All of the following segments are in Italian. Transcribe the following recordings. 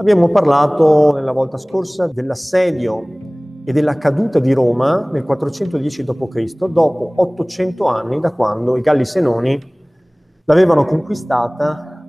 Abbiamo parlato nella volta scorsa dell'assedio e della caduta di Roma nel 410 d.C., dopo 800 anni da quando i Galli Senoni l'avevano conquistata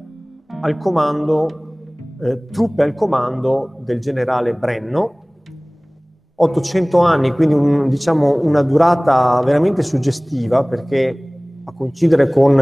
al comando, eh, truppe al comando del generale Brenno. 800 anni, quindi un, diciamo una durata veramente suggestiva perché a coincidere con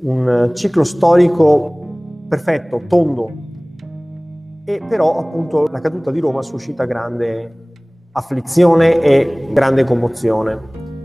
un ciclo storico perfetto, tondo, e però appunto la caduta di Roma suscita grande afflizione e grande commozione.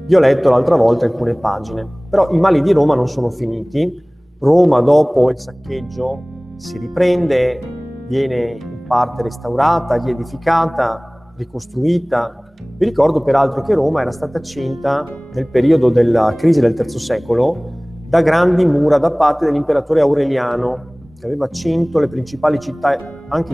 Vi ho letto l'altra volta alcune pagine, però i mali di Roma non sono finiti. Roma dopo il saccheggio si riprende, viene in parte restaurata, riedificata, ricostruita. Vi ricordo peraltro che Roma era stata cinta nel periodo della crisi del III secolo da grandi mura da parte dell'imperatore Aureliano, che aveva cinto le principali città, anche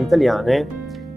italiane,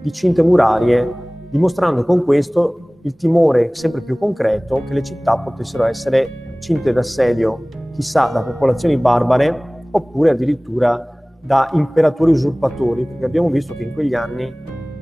di cinte murarie, dimostrando con questo il timore sempre più concreto che le città potessero essere cinte d'assedio, chissà, da popolazioni barbare oppure addirittura da imperatori usurpatori, perché abbiamo visto che in quegli anni,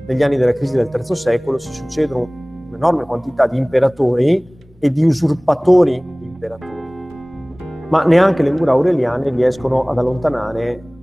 negli anni della crisi del III secolo, si succedono un'enorme quantità di imperatori e di usurpatori di imperatori. Ma neanche le mura aureliane riescono ad allontanare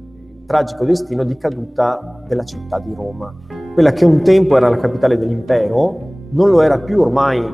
tragico destino di caduta della città di Roma. Quella che un tempo era la capitale dell'impero, non lo era più ormai,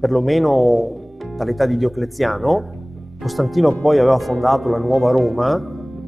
perlomeno dall'età di Diocleziano. Costantino poi aveva fondato la nuova Roma,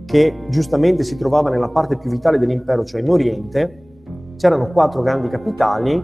che giustamente si trovava nella parte più vitale dell'impero, cioè in Oriente. C'erano quattro grandi capitali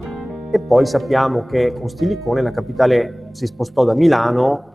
e poi sappiamo che con Stilicone la capitale si spostò da Milano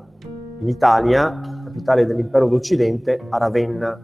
in Italia capitale dell'impero d'Occidente, a Ravenna,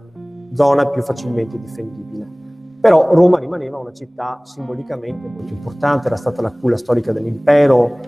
zona più facilmente difendibile. Però Roma rimaneva una città simbolicamente molto importante, era stata la culla storica dell'impero,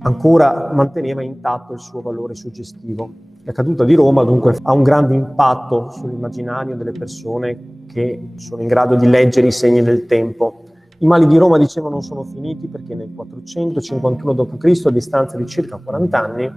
ancora manteneva intatto il suo valore suggestivo. La caduta di Roma dunque ha un grande impatto sull'immaginario delle persone che sono in grado di leggere i segni del tempo. I mali di Roma, dicevo, non sono finiti perché nel 451 d.C., a distanza di circa 40 anni,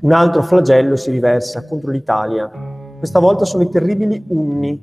un altro flagello si riversa contro l'Italia. Questa volta sono i terribili Unni.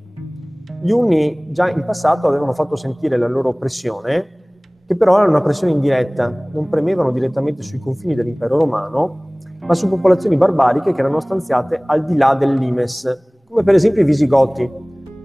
Gli Unni già in passato avevano fatto sentire la loro pressione, che però era una pressione indiretta, non premevano direttamente sui confini dell'impero romano, ma su popolazioni barbariche che erano stanziate al di là del Limes, come per esempio i Visigoti,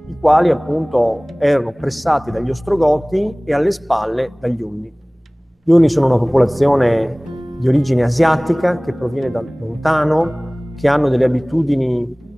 i quali appunto erano pressati dagli Ostrogoti e alle spalle dagli Unni. Gli Unni sono una popolazione di origine asiatica, che proviene da lontano, che hanno delle abitudini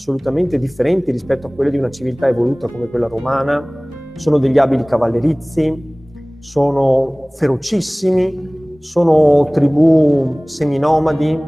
assolutamente differenti rispetto a quelle di una civiltà evoluta come quella romana, sono degli abili cavallerizi, sono ferocissimi, sono tribù seminomadi,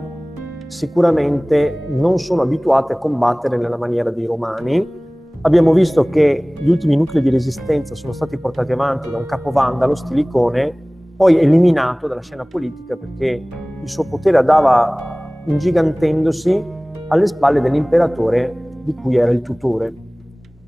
sicuramente non sono abituate a combattere nella maniera dei romani. Abbiamo visto che gli ultimi nuclei di resistenza sono stati portati avanti da un capo vandalo, Stilicone, poi eliminato dalla scena politica perché il suo potere andava ingigantendosi alle spalle dell'imperatore di cui era il tutore.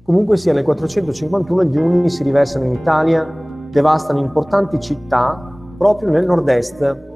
Comunque sia, nel 451 gli Unni si riversano in Italia, devastano importanti città proprio nel nord-est,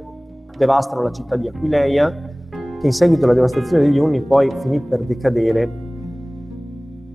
devastano la città di Aquileia, che in seguito alla devastazione degli Unni poi finì per decadere.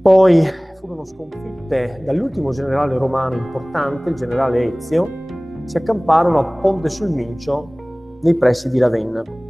Poi furono sconfitte dall'ultimo generale romano importante, il generale Ezio, si accamparono a Ponte sul Mincio nei pressi di Ravenna.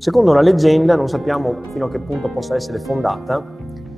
Secondo una leggenda, non sappiamo fino a che punto possa essere fondata,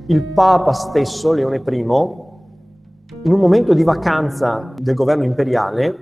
il Papa stesso, Leone I, in un momento di vacanza del governo imperiale,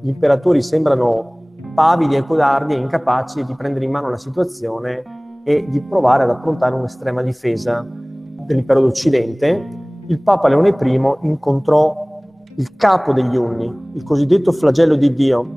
gli imperatori sembrano pavidi e codardi e incapaci di prendere in mano la situazione e di provare ad approntare un'estrema difesa dell'impero d'Occidente, il Papa Leone I incontrò il capo degli Unni, il cosiddetto flagello di Dio.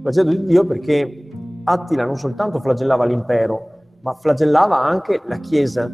Flagello di Dio perché Attila non soltanto flagellava l'impero, ma flagellava anche la Chiesa.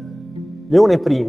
Leone I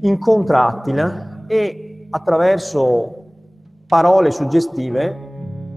incontra Attila e attraverso parole suggestive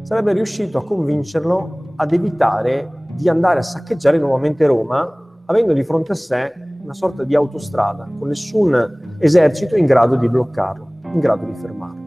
sarebbe riuscito a convincerlo ad evitare di andare a saccheggiare nuovamente Roma, avendo di fronte a sé una sorta di autostrada, con nessun esercito in grado di bloccarlo, in grado di fermarlo.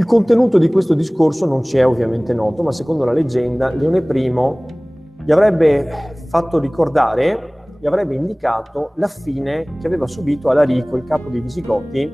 Il contenuto di questo discorso non ci è ovviamente noto, ma secondo la leggenda Leone I gli avrebbe fatto ricordare, gli avrebbe indicato la fine che aveva subito Alarico, il capo dei Visigoti,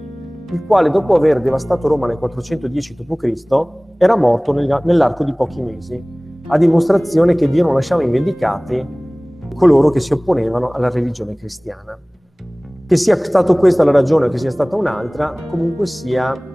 il quale dopo aver devastato Roma nel 410 d.C. era morto nell'arco di pochi mesi, a dimostrazione che Dio non lasciava invendicati coloro che si opponevano alla religione cristiana. Che sia stato questa la ragione o che sia stata un'altra, comunque sia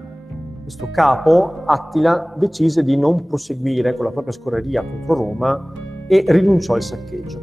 questo capo, Attila, decise di non proseguire con la propria scorreria contro Roma e rinunciò al saccheggio.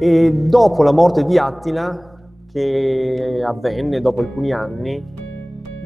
E dopo la morte di Attila, che avvenne dopo alcuni anni,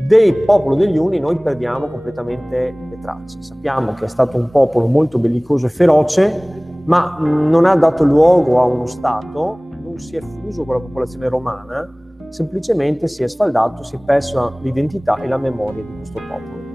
del popolo degli Uni noi perdiamo completamente le tracce. Sappiamo che è stato un popolo molto bellicoso e feroce, ma non ha dato luogo a uno Stato, non si è fuso con la popolazione romana, semplicemente si è sfaldato, si è persa l'identità e la memoria di questo popolo.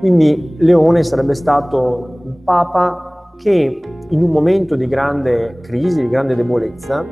Quindi Leone sarebbe stato un papa che in un momento di grande crisi, di grande debolezza,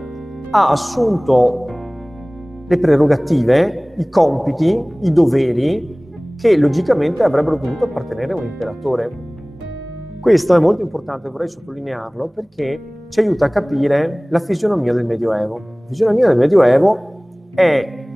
ha assunto le prerogative, i compiti, i doveri che logicamente avrebbero dovuto appartenere a un imperatore. Questo è molto importante, vorrei sottolinearlo, perché ci aiuta a capire la fisionomia del Medioevo. La fisionomia del Medioevo è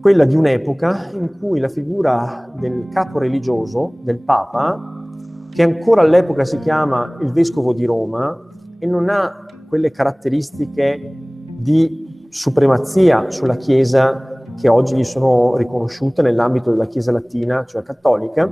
quella di un'epoca in cui la figura del capo religioso, del Papa, che ancora all'epoca si chiama il Vescovo di Roma e non ha quelle caratteristiche di supremazia sulla Chiesa che oggi gli sono riconosciute nell'ambito della Chiesa latina, cioè cattolica,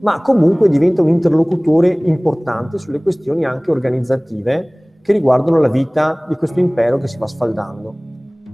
ma comunque diventa un interlocutore importante sulle questioni anche organizzative che riguardano la vita di questo impero che si va sfaldando.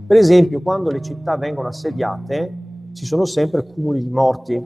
Per esempio, quando le città vengono assediate, ci sono sempre cumuli di morti,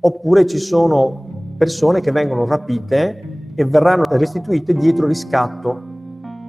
oppure ci sono persone che vengono rapite e verranno restituite dietro riscatto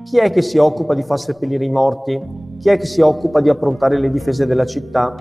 chi è che si occupa di far seppellire i morti? Chi è che si occupa di approntare le difese della città?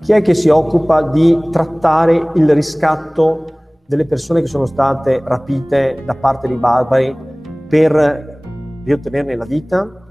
Chi è che si occupa di trattare il riscatto delle persone che sono state rapite da parte dei barbari per riottenerne la vita?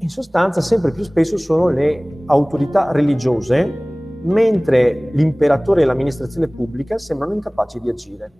In sostanza, sempre più spesso sono le autorità religiose, mentre l'imperatore e l'amministrazione pubblica sembrano incapaci di agire.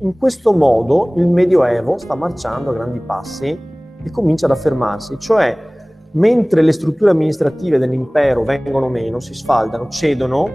In questo modo il Medioevo sta marciando a grandi passi e comincia ad affermarsi, cioè mentre le strutture amministrative dell'impero vengono meno, si sfaldano, cedono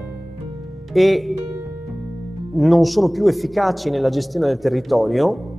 e non sono più efficaci nella gestione del territorio,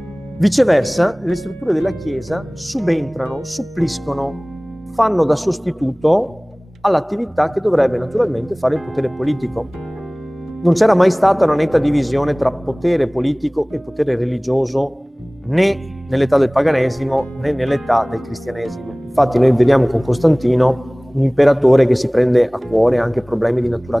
viceversa le strutture della Chiesa subentrano, suppliscono, fanno da sostituto all'attività che dovrebbe naturalmente fare il potere politico. Non c'era mai stata una netta divisione tra potere politico e potere religioso né nell'età del paganesimo né nell'età del cristianesimo. Infatti noi vediamo con Costantino un imperatore che si prende a cuore anche problemi di natura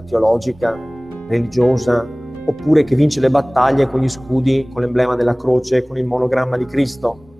teologica, religiosa, oppure che vince le battaglie con gli scudi, con l'emblema della croce, con il monogramma di Cristo.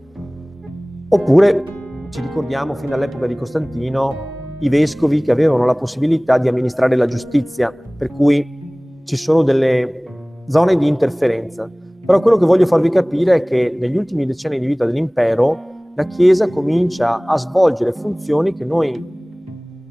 Oppure ci ricordiamo fin dall'epoca di Costantino i vescovi che avevano la possibilità di amministrare la giustizia, per cui ci sono delle zone di interferenza. Però quello che voglio farvi capire è che negli ultimi decenni di vita dell'impero la Chiesa comincia a svolgere funzioni che noi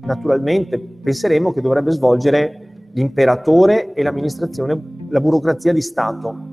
naturalmente penseremo che dovrebbe svolgere l'imperatore e l'amministrazione, la burocrazia di Stato.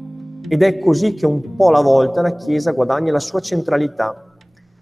Ed è così che un po' alla volta la Chiesa guadagna la sua centralità.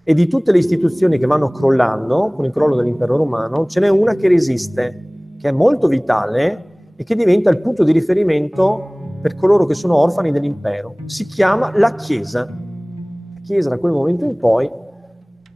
E di tutte le istituzioni che vanno crollando con il crollo dell'impero romano, ce n'è una che resiste, che è molto vitale e che diventa il punto di riferimento per coloro che sono orfani dell'impero. Si chiama la Chiesa. La Chiesa da quel momento in poi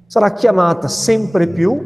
sarà chiamata sempre più,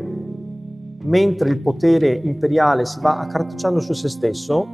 mentre il potere imperiale si va accartocciando su se stesso,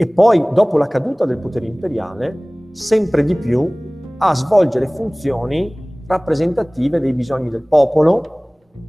e poi dopo la caduta del potere imperiale, sempre di più a svolgere funzioni rappresentative dei bisogni del popolo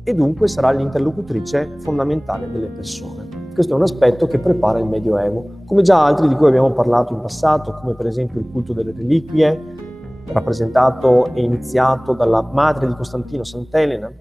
e dunque sarà l'interlocutrice fondamentale delle persone. Questo è un aspetto che prepara il Medioevo, come già altri di cui abbiamo parlato in passato, come per esempio il culto delle reliquie, rappresentato e iniziato dalla madre di Costantino, Sant'Elena,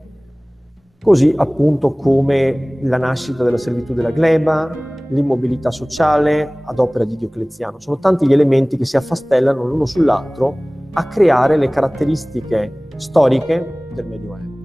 così appunto come la nascita della servitù della gleba, l'immobilità sociale ad opera di Diocleziano. Sono tanti gli elementi che si affastellano l'uno sull'altro a creare le caratteristiche storiche del Medioevo.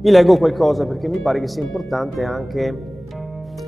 Vi leggo qualcosa perché mi pare che sia importante anche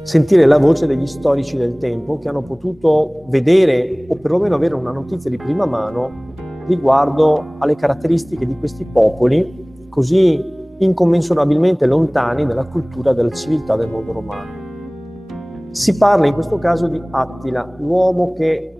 sentire la voce degli storici del tempo che hanno potuto vedere o perlomeno avere una notizia di prima mano riguardo alle caratteristiche di questi popoli così incommensurabilmente lontani dalla cultura e dalla civiltà del mondo romano. Si parla in questo caso di Attila, l'uomo che,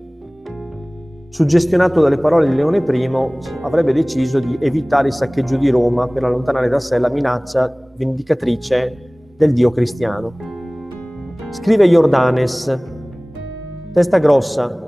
suggestionato dalle parole di Leone I, avrebbe deciso di evitare il saccheggio di Roma per allontanare da sé la minaccia vendicatrice del dio cristiano. Scrive Jordanes, testa grossa,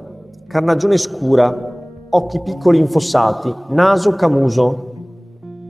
carnagione scura, occhi piccoli infossati, naso camuso,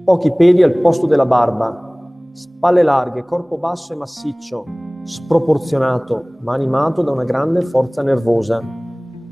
pochi peli al posto della barba, spalle larghe, corpo basso e massiccio, sproporzionato, ma animato da una grande forza nervosa.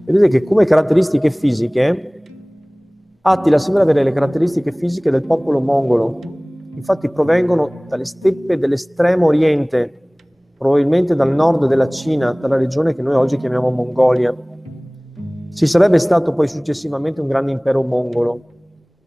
Vedete che come caratteristiche fisiche, Attila sembra avere le caratteristiche fisiche del popolo mongolo. Infatti provengono dalle steppe dell'estremo oriente, probabilmente dal nord della Cina, dalla regione che noi oggi chiamiamo Mongolia. Ci sarebbe stato poi successivamente un grande impero mongolo,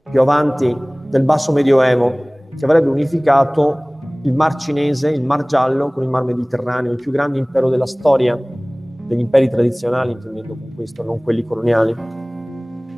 più avanti del basso medioevo, che avrebbe unificato il Mar Cinese, il Mar Giallo con il Mar Mediterraneo, il più grande impero della storia, degli imperi tradizionali, intendendo con questo, non quelli coloniali.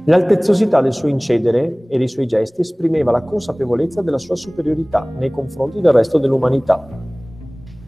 L'altezzosità del suo incedere e dei suoi gesti esprimeva la consapevolezza della sua superiorità nei confronti del resto dell'umanità.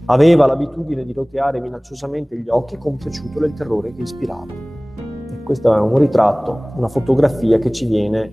Aveva l'abitudine di roteare minacciosamente gli occhi compiaciuto del terrore che ispirava. E questo è un ritratto, una fotografia che ci viene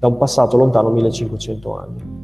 da un passato lontano 1500 anni.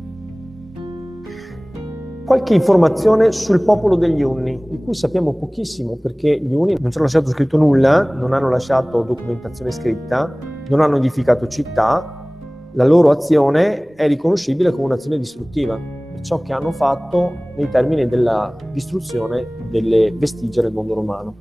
Qualche informazione sul popolo degli Unni, di cui sappiamo pochissimo perché gli Unni non ci hanno lasciato scritto nulla, non hanno lasciato documentazione scritta, non hanno edificato città, la loro azione è riconoscibile come un'azione distruttiva, per ciò che hanno fatto nei termini della distruzione delle vestigia del mondo romano.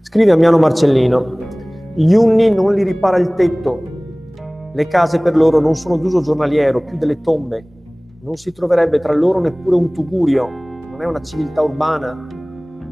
Scrive Amiano Marcellino, gli Unni non li ripara il tetto, le case per loro non sono d'uso giornaliero, più delle tombe, non si troverebbe tra loro neppure un tugurio, non è una civiltà urbana,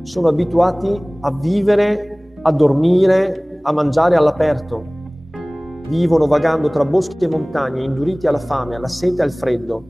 sono abituati a vivere, a dormire, a mangiare all'aperto. Vivono vagando tra boschi e montagne, induriti alla fame, alla sete e al freddo.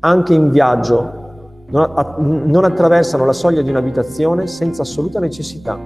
Anche in viaggio non attraversano la soglia di un'abitazione senza assoluta necessità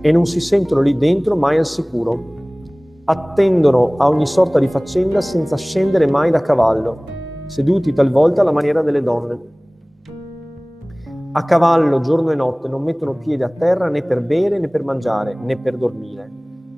e non si sentono lì dentro mai al sicuro. Attendono a ogni sorta di faccenda senza scendere mai da cavallo seduti talvolta alla maniera delle donne. A cavallo giorno e notte non mettono piede a terra né per bere né per mangiare né per dormire,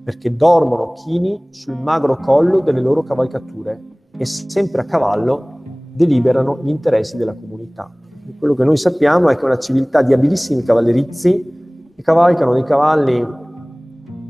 perché dormono chini sul magro collo delle loro cavalcature e sempre a cavallo deliberano gli interessi della comunità. Quello che noi sappiamo è che è una civiltà di abilissimi cavallerizi che cavalcano dei cavalli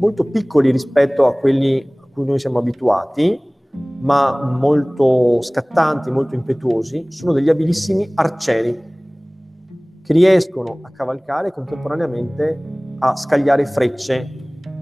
molto piccoli rispetto a quelli a cui noi siamo abituati, ma molto scattanti, molto impetuosi, sono degli abilissimi arcieri che riescono a cavalcare e contemporaneamente a scagliare frecce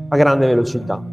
a grande velocità.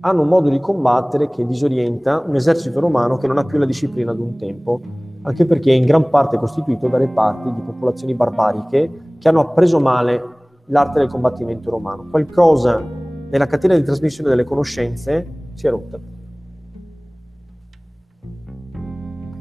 Hanno un modo di combattere che disorienta un esercito romano che non ha più la disciplina di un tempo, anche perché è in gran parte costituito da reparti di popolazioni barbariche che hanno appreso male l'arte del combattimento romano. Qualcosa nella catena di trasmissione delle conoscenze si è rotta.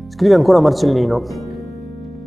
Scrive ancora Marcellino,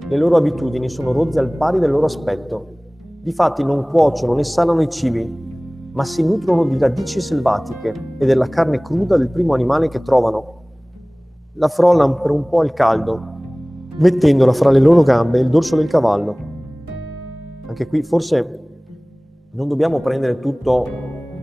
le loro abitudini sono rozze al pari del loro aspetto. Difatti non cuociono né salano i cibi, ma si nutrono di radici selvatiche e della carne cruda del primo animale che trovano. La frollano per un po' al caldo, mettendola fra le loro gambe il dorso del cavallo. Anche qui forse non dobbiamo prendere tutto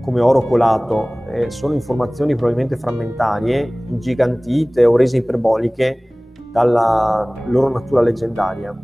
come oro colato, eh, sono informazioni probabilmente frammentarie, ingigantite o rese iperboliche, dalla loro natura leggendaria.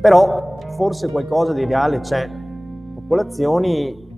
Però forse qualcosa di reale c'è. Popolazioni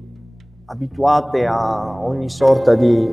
abituate a ogni sorta di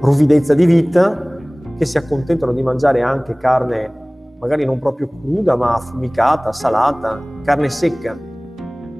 ruvidezza di vita che si accontentano di mangiare anche carne magari non proprio cruda ma affumicata, salata, carne secca.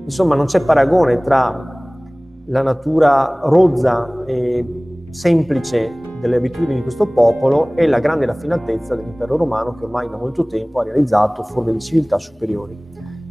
Insomma non c'è paragone tra la natura rozza e semplice delle abitudini di questo popolo e la grande raffinatezza dell'impero romano che ormai da molto tempo ha realizzato forme di civiltà superiori,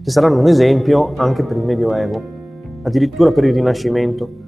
che saranno un esempio anche per il Medioevo, addirittura per il Rinascimento.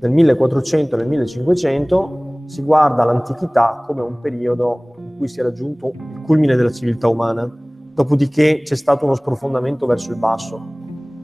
Nel 1400 e nel 1500 si guarda l'antichità come un periodo in cui si è raggiunto il culmine della civiltà umana, dopodiché c'è stato uno sprofondamento verso il basso.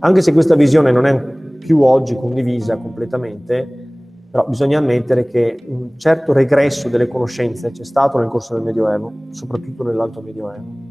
Anche se questa visione non è più oggi condivisa completamente, però bisogna ammettere che un certo regresso delle conoscenze c'è stato nel corso del Medioevo, soprattutto nell'Alto Medioevo.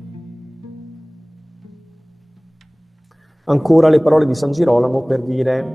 Ancora le parole di San Girolamo per dire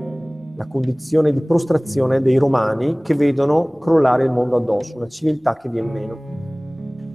la condizione di prostrazione dei romani che vedono crollare il mondo addosso, una civiltà che viene meno.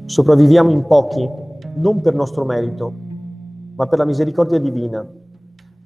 Sopravviviamo in pochi, non per nostro merito, ma per la misericordia divina,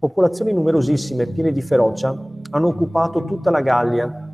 Popolazioni numerosissime, piene di ferocia, hanno occupato tutta la Gallia,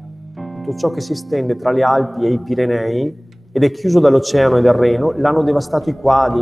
tutto ciò che si stende tra le Alpi e i Pirenei ed è chiuso dall'oceano e dal Reno, l'hanno devastato i Quadi,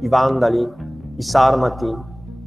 i Vandali, i Sarmati,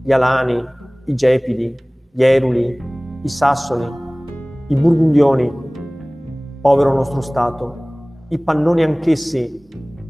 gli Alani, i Gepidi, gli Eruli, i Sassoni, i Burgundioni, povero nostro Stato, i Pannoni anch'essi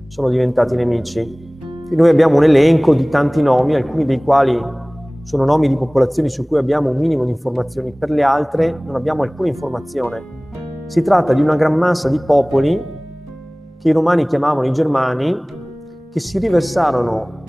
sono diventati nemici. E noi abbiamo un elenco di tanti nomi, alcuni dei quali sono nomi di popolazioni su cui abbiamo un minimo di informazioni, per le altre non abbiamo alcuna informazione. Si tratta di una gran massa di popoli che i romani chiamavano i germani, che si riversarono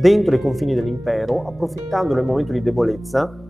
dentro i confini dell'impero, approfittando del momento di debolezza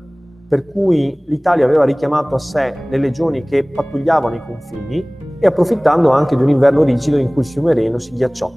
per cui l'Italia aveva richiamato a sé le legioni che pattugliavano i confini e approfittando anche di un inverno rigido in cui il fiume Reno si ghiacciò,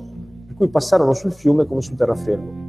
per cui passarono sul fiume come su terraferma.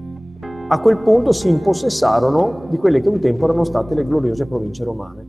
A quel punto si impossessarono di quelle che un tempo erano state le gloriose province romane.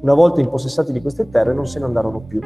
Una volta impossessati di queste terre non se ne andarono più.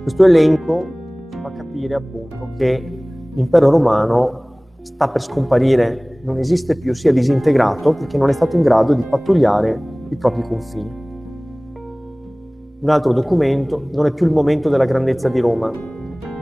Questo elenco fa capire appunto che l'impero romano sta per scomparire, non esiste più, si è disintegrato perché non è stato in grado di pattugliare i propri confini. Un altro documento, non è più il momento della grandezza di Roma.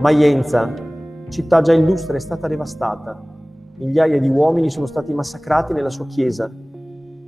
Maienza, città già illustre, è stata devastata. Migliaia di uomini sono stati massacrati nella sua chiesa.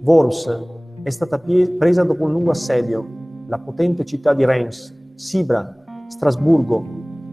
Worms è stata presa dopo un lungo assedio. La potente città di Reims, Sibra, Strasburgo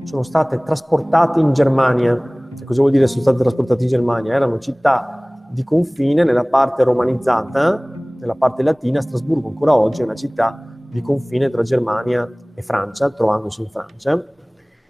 sono state trasportate in Germania. E cosa vuol dire sono state trasportate in Germania? Erano città di confine nella parte romanizzata nella parte latina, Strasburgo ancora oggi è una città di confine tra Germania e Francia, trovandosi in Francia.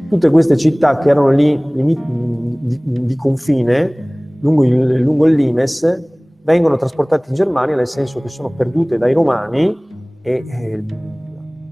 Tutte queste città che erano lì di, confine, lungo il, lungo il Limes, vengono trasportate in Germania nel senso che sono perdute dai romani e eh,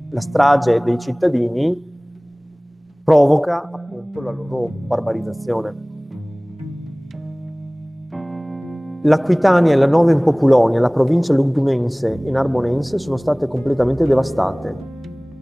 la strage dei cittadini provoca appunto la loro barbarizzazione. L'Aquitania e la Nova Impopulonia, la provincia lugdunense e narbonense sono state completamente devastate.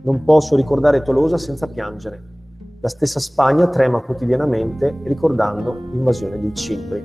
Non posso ricordare Tolosa senza piangere. La stessa Spagna trema quotidianamente ricordando l'invasione dei Cimbri.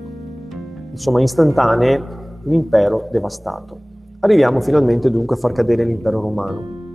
Insomma, istantanee, un impero devastato. Arriviamo finalmente dunque a far cadere l'impero romano.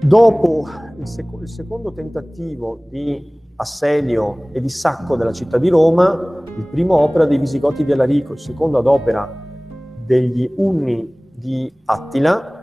Dopo il, sec- il secondo tentativo di assedio e di sacco della città di Roma, il primo opera dei Visigoti di Alarico, il secondo ad opera degli Unni di Attila,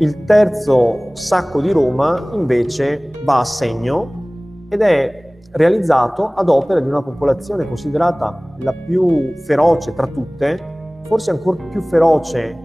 il terzo sacco di Roma invece va a segno ed è realizzato ad opera di una popolazione considerata la più feroce tra tutte, forse ancora più feroce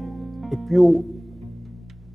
e più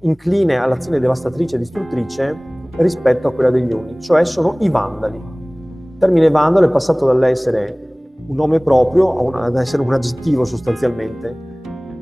incline all'azione devastatrice e distruttrice rispetto a quella degli Unni, cioè sono i Vandali. Il termine vandalo è passato dall'essere un nome proprio ad essere un aggettivo sostanzialmente,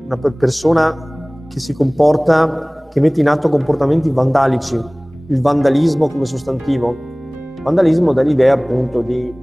una persona che si comporta, che mette in atto comportamenti vandalici, il vandalismo come sostantivo. Vandalismo dà l'idea appunto di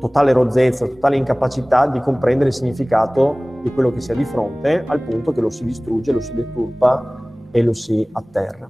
totale rozzezza, totale incapacità di comprendere il significato di quello che si ha di fronte, al punto che lo si distrugge, lo si deturpa e lo si atterra.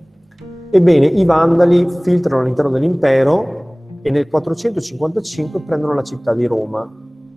Ebbene, i vandali filtrano all'interno dell'impero e nel 455 prendono la città di Roma.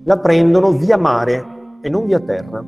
La prendono via mare e non via terra,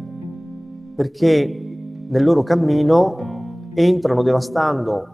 perché nel loro cammino entrano devastando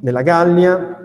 nella Gallia,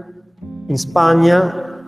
in Spagna,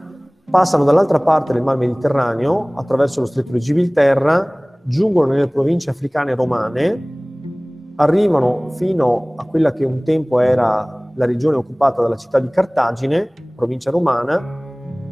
passano dall'altra parte del Mar Mediterraneo attraverso lo stretto di Gibilterra, giungono nelle province africane romane, arrivano fino a quella che un tempo era la regione occupata dalla città di Cartagine, provincia romana,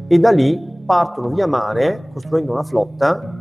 e da lì partono via mare costruendo una flotta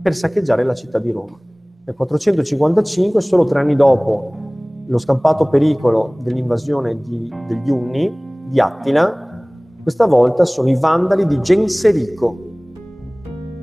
per saccheggiare la città di Roma. Nel 455, solo tre anni dopo lo scampato pericolo dell'invasione degli Unni, di Attila, questa volta sono i vandali di Genserico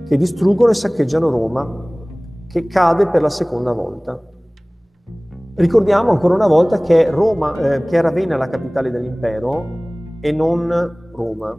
che distruggono e saccheggiano Roma, che cade per la seconda volta. Ricordiamo ancora una volta che, Roma, eh, che è Ravenna la capitale dell'impero e non Roma.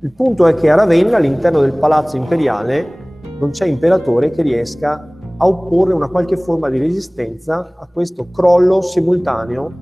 Il punto è che a Ravenna, all'interno del palazzo imperiale, non c'è imperatore che riesca a opporre una qualche forma di resistenza a questo crollo simultaneo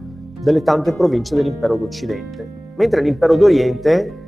delle tante province dell'impero d'Occidente, mentre l'impero d'Oriente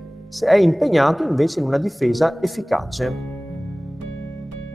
è impegnato invece in una difesa efficace,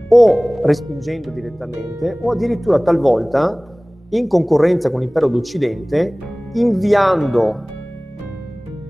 o respingendo direttamente, o addirittura talvolta in concorrenza con l'impero d'Occidente, inviando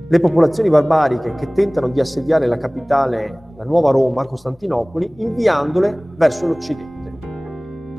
le popolazioni barbariche che tentano di assediare la capitale, la nuova Roma, Costantinopoli, inviandole verso l'Occidente,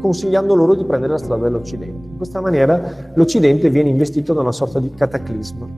consigliando loro di prendere la strada dell'Occidente. In questa maniera l'Occidente viene investito da una sorta di cataclisma.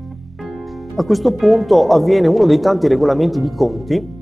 A questo punto avviene uno dei tanti regolamenti di conti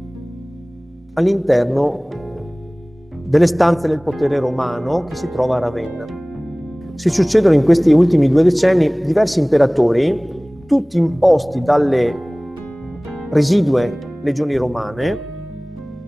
all'interno delle stanze del potere romano che si trova a Ravenna. Si succedono in questi ultimi due decenni diversi imperatori tutti imposti dalle residue legioni romane,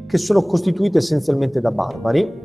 che sono costituite essenzialmente da barbari,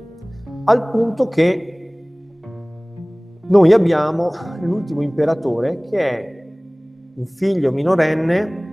al punto che noi abbiamo l'ultimo imperatore che è un figlio minorenne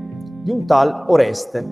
di un tal Oreste.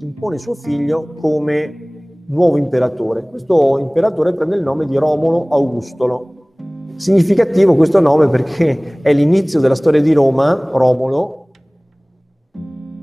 Impone suo figlio come nuovo imperatore. Questo imperatore prende il nome di Romolo Augustolo. Significativo questo nome perché è l'inizio della storia di Roma, Romolo,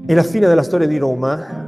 e la fine della storia di Roma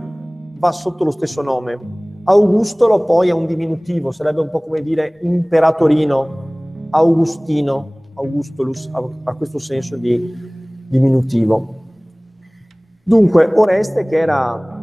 va sotto lo stesso nome. Augustolo poi è un diminutivo, sarebbe un po' come dire imperatorino, Augustino, Augustolus, ha questo senso di diminutivo. Dunque, Oreste, che era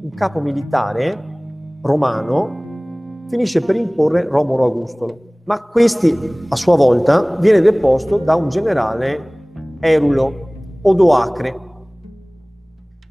un capo militare romano, finisce per imporre Romolo Augustolo ma questi a sua volta viene deposto da un generale Erulo Odoacre.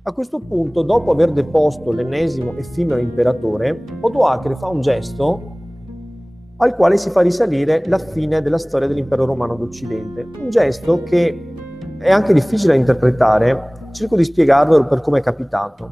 A questo punto, dopo aver deposto l'ennesimo effimero imperatore, Odoacre fa un gesto al quale si fa risalire la fine della storia dell'impero romano d'Occidente. Un gesto che è anche difficile da interpretare, cerco di spiegarvelo per come è capitato.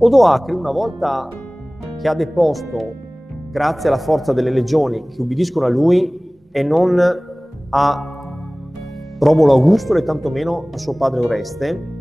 Odoacre, una volta che ha deposto grazie alla forza delle legioni che ubbidiscono a lui e non a Romolo Augusto e tantomeno a suo padre Oreste,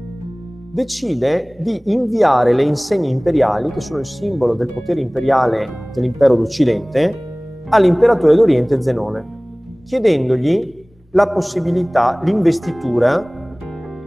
decide di inviare le insegne imperiali, che sono il simbolo del potere imperiale dell'impero d'Occidente, all'imperatore d'Oriente Zenone, chiedendogli la possibilità, l'investitura,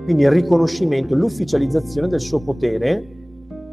quindi il riconoscimento, l'ufficializzazione del suo potere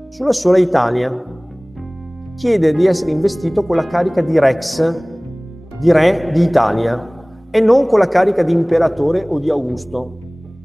sulla sola Italia, chiede di essere investito con la carica di Rex, di re d'Italia, e non con la carica di imperatore o di Augusto,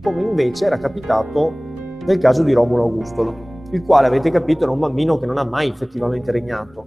come invece era capitato nel caso di Romulo Augustolo, il quale avete capito era un bambino che non ha mai effettivamente regnato.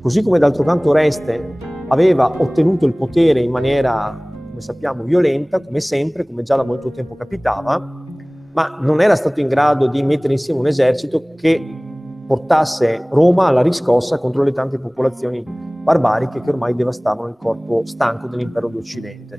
Così come d'altro canto Oreste aveva ottenuto il potere in maniera, come sappiamo, violenta, come sempre, come già da molto tempo capitava, ma non era stato in grado di mettere insieme un esercito che portasse Roma alla riscossa contro le tante popolazioni barbariche che ormai devastavano il corpo stanco dell'impero d'Occidente.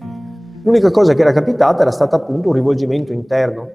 L'unica cosa che era capitata era stata appunto un rivolgimento interno.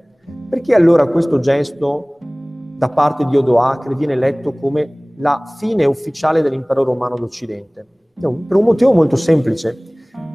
Perché allora questo gesto da parte di Odoacre viene letto come la fine ufficiale dell'impero romano d'Occidente? Per un motivo molto semplice,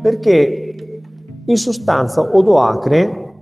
perché in sostanza Odoacre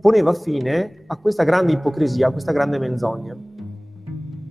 poneva fine a questa grande ipocrisia, a questa grande menzogna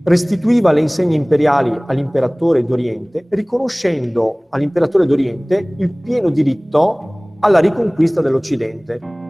restituiva le insegne imperiali all'imperatore d'Oriente, riconoscendo all'imperatore d'Oriente il pieno diritto alla riconquista dell'Occidente.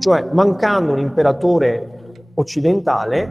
Cioè, mancando un imperatore occidentale,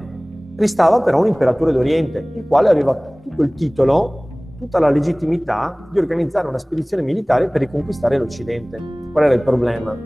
restava però un imperatore d'Oriente, il quale aveva tutto il titolo, tutta la legittimità di organizzare una spedizione militare per riconquistare l'Occidente. Qual era il problema?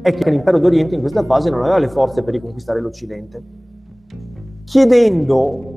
È che l'impero d'Oriente in questa fase non aveva le forze per riconquistare l'Occidente. Chiedendo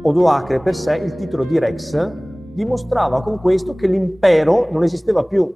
Odoacre per sé, il titolo di Rex, dimostrava con questo che l'impero non esisteva più.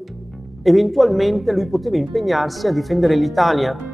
Eventualmente lui poteva impegnarsi a difendere l'Italia.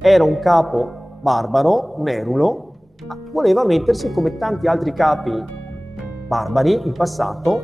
Era un capo barbaro, un erulo, voleva mettersi come tanti altri capi barbari in passato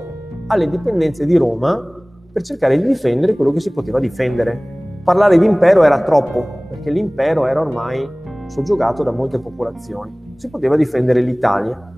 alle dipendenze di Roma per cercare di difendere quello che si poteva difendere. Parlare di impero era troppo, perché l'impero era ormai soggiogato da molte popolazioni si poteva difendere l'Italia.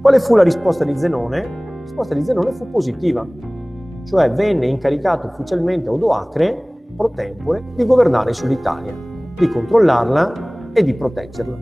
Quale fu la risposta di Zenone? La risposta di Zenone fu positiva, cioè venne incaricato ufficialmente Odoacre, pro tempore, di governare sull'Italia, di controllarla e di proteggerla.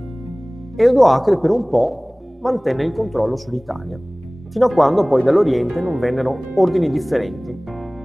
E Odoacre per un po' mantenne il controllo sull'Italia. fino a quando poi dall'Oriente non vennero ordini differenti,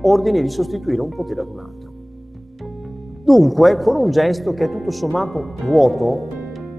ordini di sostituire un potere ad un altro. Dunque, con un gesto che è tutto sommato vuoto,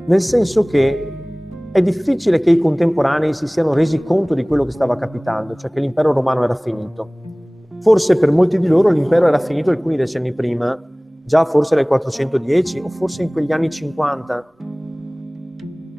nel senso che è difficile che i contemporanei si siano resi conto di quello che stava capitando, cioè che l'impero romano era finito. Forse per molti di loro l'impero era finito alcuni decenni prima, già forse nel 410 o forse in quegli anni 50.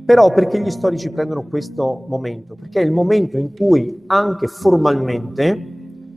Però perché gli storici prendono questo momento? Perché è il momento in cui anche formalmente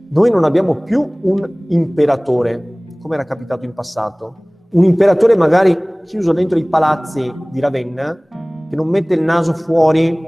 noi non abbiamo più un imperatore, come era capitato in passato. Un imperatore magari chiuso dentro i palazzi di Ravenna, che non mette il naso fuori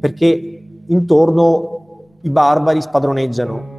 perché intorno i barbari spadroneggiano,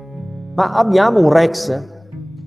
ma abbiamo un rex,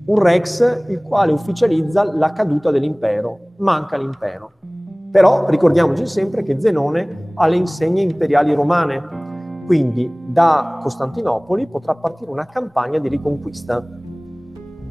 un rex il quale ufficializza la caduta dell'impero, manca l'impero. Però ricordiamoci sempre che Zenone ha le insegne imperiali romane, quindi da Costantinopoli potrà partire una campagna di riconquista.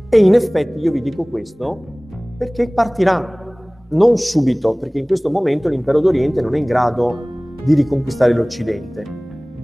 E in effetti io vi dico questo perché partirà non subito, perché in questo momento l'impero d'Oriente non è in grado di riconquistare l'Occidente,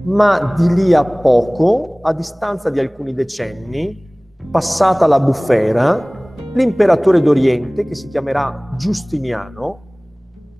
ma di lì a poco, a distanza di alcuni decenni, passata la bufera, l'imperatore d'Oriente, che si chiamerà Giustiniano,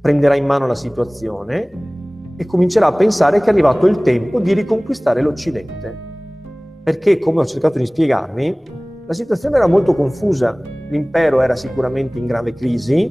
prenderà in mano la situazione e comincerà a pensare che è arrivato il tempo di riconquistare l'Occidente. Perché, come ho cercato di spiegarvi, la situazione era molto confusa, l'impero era sicuramente in grave crisi,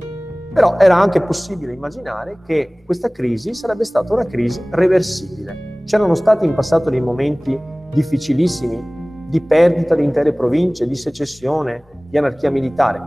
però era anche possibile immaginare che questa crisi sarebbe stata una crisi reversibile. C'erano stati in passato dei momenti difficilissimi di perdita di intere province, di secessione, di anarchia militare.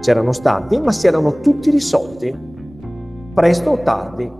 C'erano stati, ma si erano tutti risolti, presto o tardi.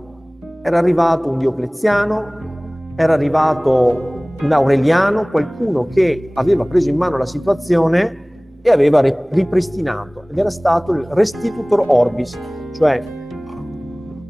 Era arrivato un Diocleziano, era arrivato un Aureliano, qualcuno che aveva preso in mano la situazione e aveva ripristinato ed era stato il restitutor orbis, cioè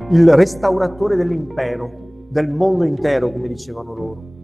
il restauratore dell'impero, del mondo intero, come dicevano loro.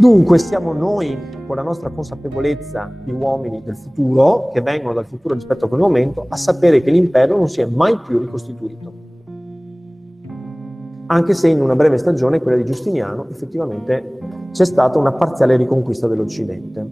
Dunque siamo noi, con la nostra consapevolezza di uomini del futuro, che vengono dal futuro rispetto a quel momento, a sapere che l'impero non si è mai più ricostituito. Anche se in una breve stagione, quella di Giustiniano, effettivamente c'è stata una parziale riconquista dell'Occidente.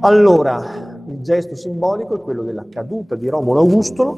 Allora, il gesto simbolico è quello della caduta di Romolo Augusto,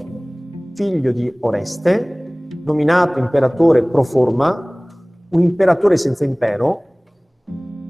figlio di Oreste, nominato imperatore pro forma, un imperatore senza impero,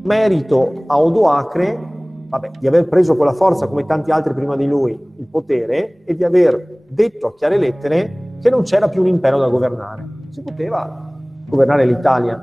merito a Odoacre vabbè, di aver preso con la forza, come tanti altri prima di lui, il potere e di aver detto a chiare lettere che non c'era più un impero da governare. Si poteva governare l'Italia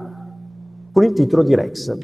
con il titolo di Rex.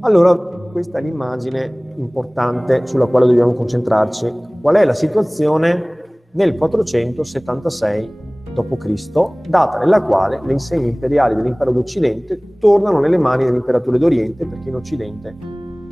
Allora, questa è l'immagine importante sulla quale dobbiamo concentrarci. Qual è la situazione nel 476 d.C., data nella quale le insegne imperiali dell'impero d'Occidente tornano nelle mani dell'imperatore d'Oriente, perché in Occidente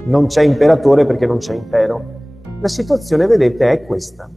non c'è imperatore perché non c'è impero. La situazione, vedete, è questa.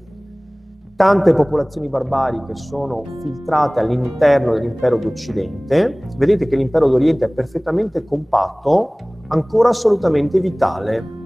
Tante popolazioni barbariche sono filtrate all'interno dell'impero d'Occidente. Vedete che l'impero d'Oriente è perfettamente compatto, ancora assolutamente vitale,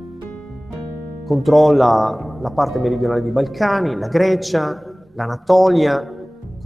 controlla la parte meridionale dei Balcani, la Grecia, l'Anatolia,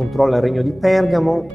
controlla il regno di Pergamo,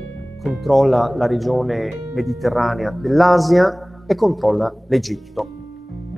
controlla la regione mediterranea dell'Asia e controlla l'Egitto.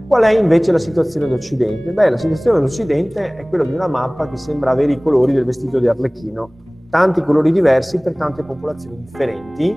Qual è invece la situazione d'Occidente? Beh, la situazione d'Occidente è quella di una mappa che sembra avere i colori del vestito di Arlecchino, tanti colori diversi per tante popolazioni differenti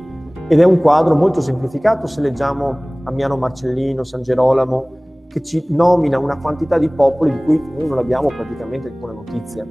ed è un quadro molto semplificato se leggiamo Amiano Marcellino, San Gerolamo, che ci nomina una quantità di popoli di cui noi non abbiamo praticamente alcuna notizia.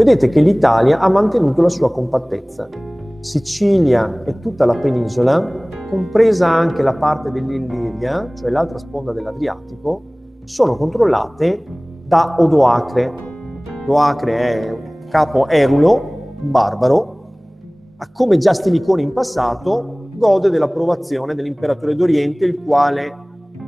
Vedete che l'Italia ha mantenuto la sua compattezza. Sicilia e tutta la penisola, compresa anche la parte dell'Illiria, cioè l'altra sponda dell'Adriatico, sono controllate da Odoacre. Odoacre è un capo erulo, un barbaro, come già Stilicone in passato, gode dell'approvazione dell'imperatore d'Oriente, il quale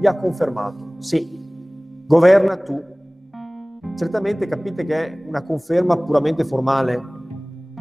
gli ha confermato, sì, governa tu. Certamente capite che è una conferma puramente formale.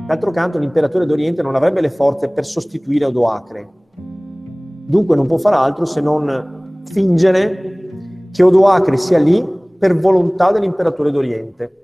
D'altro canto l'imperatore d'Oriente non avrebbe le forze per sostituire Odoacre. Dunque non può fare altro se non fingere che Odoacre sia lì per volontà dell'imperatore d'Oriente.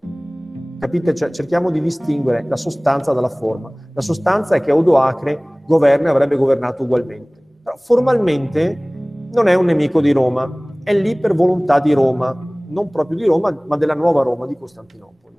Capite? Cioè, cerchiamo di distinguere la sostanza dalla forma. La sostanza è che Odoacre governa e avrebbe governato ugualmente. Però formalmente non è un nemico di Roma, è lì per volontà di Roma, non proprio di Roma, ma della nuova Roma di Costantinopoli.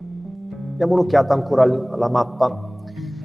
Diamo un'occhiata ancora alla mappa.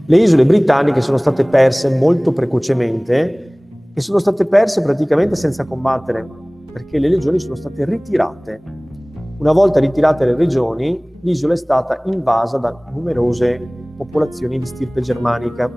Le isole britanniche sono state perse molto precocemente e sono state perse praticamente senza combattere, perché le legioni sono state ritirate. Una volta ritirate le regioni, l'isola è stata invasa da numerose popolazioni di stirpe germanica.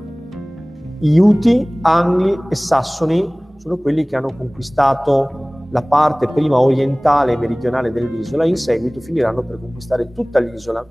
I Uti, Angli e Sassoni sono quelli che hanno conquistato la parte prima orientale e meridionale dell'isola e in seguito finiranno per conquistare tutta l'isola.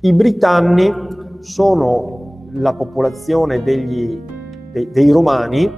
I Britanni sono la popolazione degli, dei, dei Romani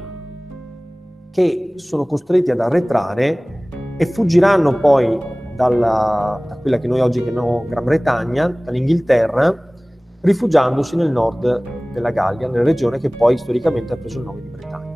che sono costretti ad arretrare e fuggiranno poi dalla, da quella che noi oggi chiamiamo Gran Bretagna, dall'Inghilterra, rifugiandosi nel nord della Gallia, nella regione che poi storicamente ha preso il nome di Bretagna.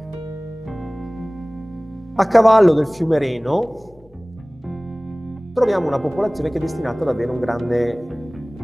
A cavallo del fiume Reno troviamo una popolazione che è destinata ad avere un grande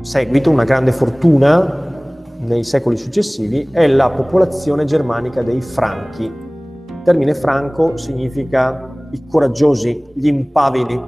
seguito, una grande fortuna nei secoli successivi, è la popolazione germanica dei Franchi, il termine franco significa i coraggiosi, gli impavidi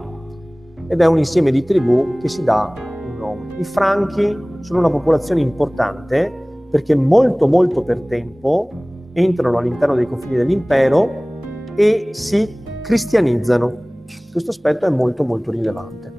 ed è un insieme di tribù che si dà un nome. I franchi sono una popolazione importante perché molto molto per tempo entrano all'interno dei confini dell'impero e si cristianizzano. Questo aspetto è molto molto rilevante.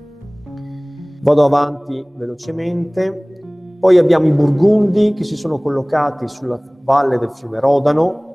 Vado avanti velocemente. Poi abbiamo i Burgundi che si sono collocati sulla valle del fiume Rodano,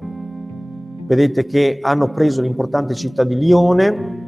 vedete che hanno preso l'importante città di Lione,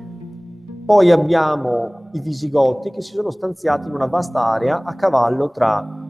poi abbiamo i Visigoti che si sono stanziati in una vasta area a cavallo tra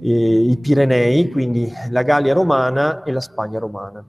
eh, i Pirenei, quindi la Gallia romana e la Spagna romana.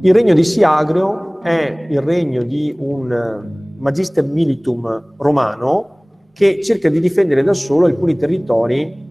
Il regno di Siagrio è il regno di un eh, magister militum romano che cerca di difendere da solo alcuni territori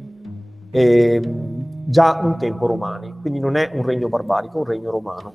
eh, già un tempo romani, quindi non è un regno barbarico, è un regno romano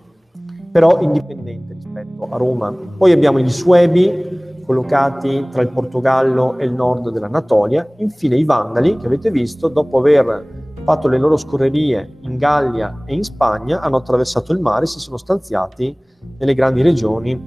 però indipendente rispetto a Roma. Poi abbiamo gli Suebi, collocati tra il Portogallo e il nord dell'Anatolia, infine i Vandali, che avete visto, dopo aver fatto le loro scorrerie in Gallia e in Spagna, hanno attraversato il mare e si sono stanziati nelle grandi regioni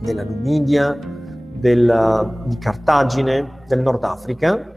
della Numidia, del, di Cartagine, del Nord Africa,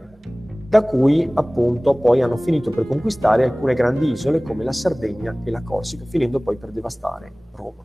da cui appunto poi hanno finito per conquistare alcune grandi isole come la Sardegna e la Corsica, finendo poi per devastare Roma.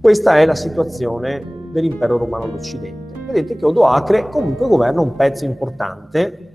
Questa è la situazione dell'impero romano d'Occidente. Vedete che Odoacre comunque governa un pezzo importante,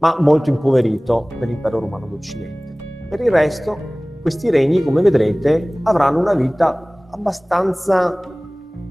ma molto impoverito dell'impero romano d'Occidente. Per il resto, questi regni, come vedrete, avranno una vita abbastanza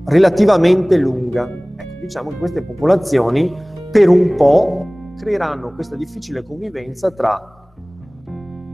relativamente lunga. Ecco, diciamo che queste popolazioni per un po' creeranno questa difficile convivenza tra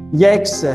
gli ex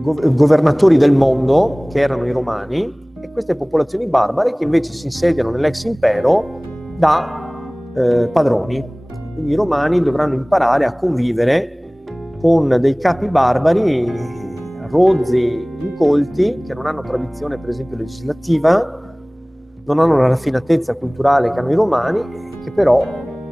governatori del mondo, che erano i romani, e queste popolazioni barbare che invece si insediano nell'ex impero da eh, padroni. Quindi i romani dovranno imparare a convivere con dei capi barbari, rozzi, incolti, che non hanno tradizione per esempio legislativa, non hanno la raffinatezza culturale che hanno i romani, che però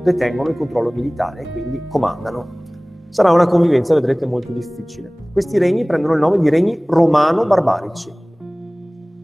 detengono il controllo militare e quindi comandano. Sarà una convivenza, vedrete, molto difficile. Questi regni prendono il nome di regni romano-barbarici,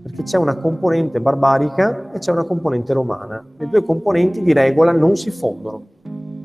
perché c'è una componente barbarica e c'è una componente romana. Le due componenti di regola non si fondono.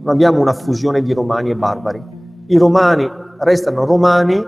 Non abbiamo una fusione di romani e barbari. I romani restano romani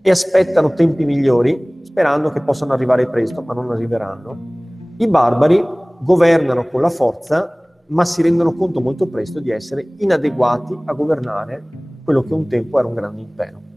e aspettano tempi migliori, sperando che possano arrivare presto, ma non arriveranno. I barbari governano con la forza ma si rendono conto molto presto di essere inadeguati a governare quello che un tempo era un grande impero.